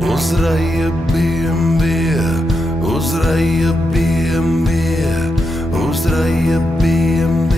Ons ry 'n BMW, ons ry 'n BMW, ons ry 'n BMW.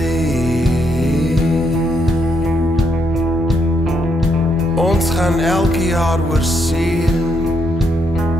Ons gaan elke jaar oor see.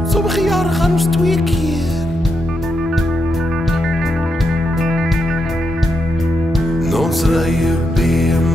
Sommige jare gaan ons twee keer. Ons ry 'n BMW,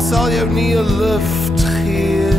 Ons sal jou nie 'n lift gee.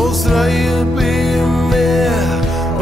Ons ry 'n BMW,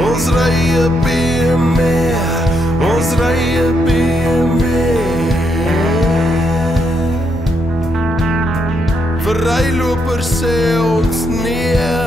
ons ry 'n BMW, ons ry 'n BMW. Vir rylopers sê ons nee.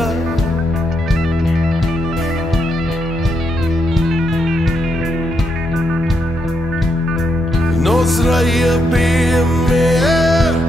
En Ons ry 'n BMW,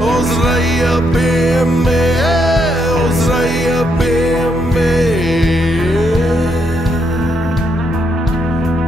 ons ry 'n BMW, ons ry 'n BMW.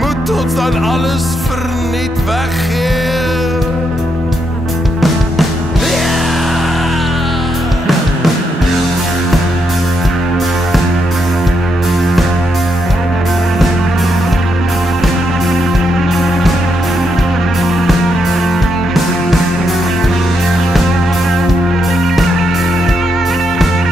Moet ons dan alles verniet weggee?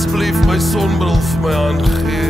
Asseblief my sonbril vir my aangee?